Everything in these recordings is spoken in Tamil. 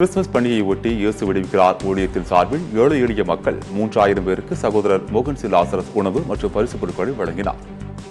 கிறிஸ்துமஸ் பண்டிகையை ஒட்டி இயேசு விடுவிக்கிறார். ஊழியத்தின் சார்பில் ஏழை எளிய மக்கள் மூன்றாயிரம் பேருக்கு சகோதரர் மோகன் சி. லாசரஸ் உணவு மற்றும் பரிசு பொருட்களை வழங்கினார்.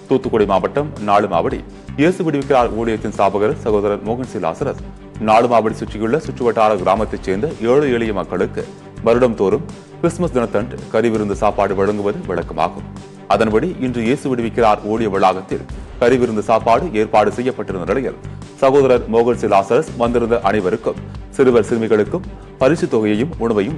தூத்துக்குடி மாவட்டம் நாலுமாவடி இயேசு விடுவிக்கிறார் ஊழியத்தின் சாபகர் சகோதரர் மோகன் சி. லாசரஸ். நாலுமாவடி சுற்றியுள்ள சுற்றுவட்டார கிராமத்தைச் சேர்ந்த ஏழை எளிய மக்களுக்கு வருடம் தோறும் கிறிஸ்துமஸ் தினத்தன்று கறிவிருந்து சாப்பாடு வழங்குவது வழக்கமாகும். அதன்படி இன்று இயேசு விடுவிக்கிறார் ஊழிய வளாகத்தில் கறிவிருந்து சாப்பாடு ஏற்பாடு செய்யப்பட்டிருந்த நிலையில் சகோதரர் மோகன் சிலாசரஸ் வந்திருந்த அனைவருக்கும் சிறுவர் சிறுமிகளுக்கும் பரிசு தொகையையும் உணவையும்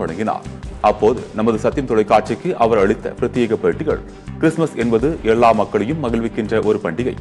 வழங்கினார். அப்போது நமது சத்தியம் தொலைக்காட்சிக்கு அவர் அளித்த பிரத்யேக பேட்டிகள் கிறிஸ்துமஸ் என்பது எல்லா மக்களையும் மகிழ்விக்கின்ற ஒரு பண்டிகை.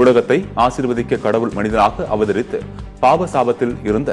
உலகத்தை ஆசிர்வதிக்க கடவுள் மனிதனாக அவதரித்து பாவ சாபத்தில் இருந்த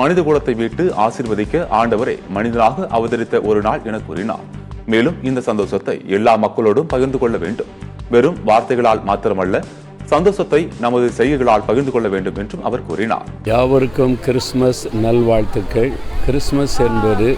மனித குலத்தை மீட்டு ஆசிர்வதிக்க ஆண்டவரே மனிதனாக அவதரித்த ஒரு நாள் என கூறினார். மேலும் இந்த சந்தோஷத்தை எல்லா மக்களோடும் பகிர்ந்து கொள்ள வேண்டும். வெறும் வார்த்தைகளால் மாத்திரமல்ல சந்தோஷத்தை நமது செய்கைகளால் பகிர்ந்து கொள்ள வேண்டும் என்றும் அவர் கூறினார். யாவருக்கும் கிறிஸ்துமஸ் நல்வாழ்த்துக்கள். கிறிஸ்மஸ் என்பது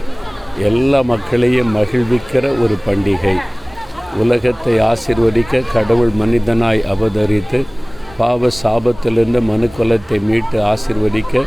எல்லா மக்களையும் மகிழ்விக்கிற ஒரு பண்டிகை. உலகத்தை ஆசிர்வதிக்க கடவுள் மனிதனாய் அவதரித்து பாவ சாபத்திலிருந்து மனுக்குலத்தை மீட்டு ஆசிர்வதிக்க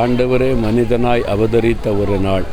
ஆண்டவரே மனிதனாய் அவதரித்த ஒரு நாள்.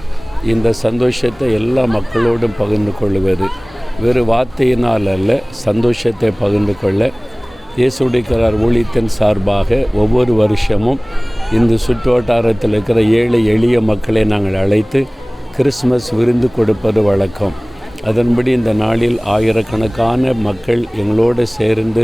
இந்த சந்தோஷத்தை எல்லா மக்களோடும் பகிர்ந்து கொள்வது வெறு வார்த்தையினால் அல்ல சந்தோஷத்தை பகிர்ந்து கொள்ள இயேசுடைக்கிறார் ஊழியத்தின் சார்பாக ஒவ்வொரு வருஷமும் இந்த சுற்றுவட்டாரத்தில் இருக்கிற ஏழை எளிய மக்களை நாங்கள் அழைத்து கிறிஸ்மஸ் விருந்து கொடுப்பது வழக்கம். அதன்படி இந்த நாளில் ஆயிரக்கணக்கான மக்கள் எங்களோடு சேர்ந்து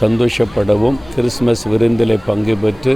சந்தோஷப்படவும் கிறிஸ்மஸ் விருந்தில் பங்கு பெற்று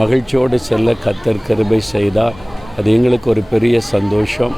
மகிழ்ச்சியோடு செல்ல கத்தர் கிருபை செய்தார். அது எங்களுக்கு ஒரு பெரிய சந்தோஷம்.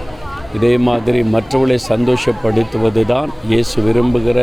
இதே மாதிரி மற்றவர்களை சந்தோஷப்படுத்துவது தான் இயேசு விரும்புகிற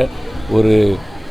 ஒரு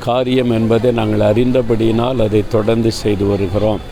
காரியம் என்பதை நாங்கள் அறிந்தபடியினால் அதை தொடர்ந்து செய்து வருகிறோம்.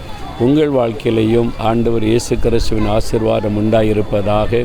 உங்கள் வாழ்க்கையிலையும் ஆண்டவர் இயேசு கிறிஸ்துவின் ஆசீர்வாதம் உண்டாயிருப்பதாக.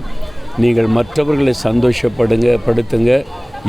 நீங்கள் மற்றவர்களை சந்தோஷப்படுங்க படுத்துங்க.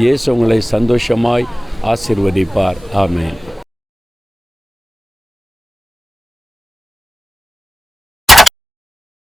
இயேசு உங்களை சந்தோஷமாய் ஆசிர்வதிப்பார். ஆமேன்.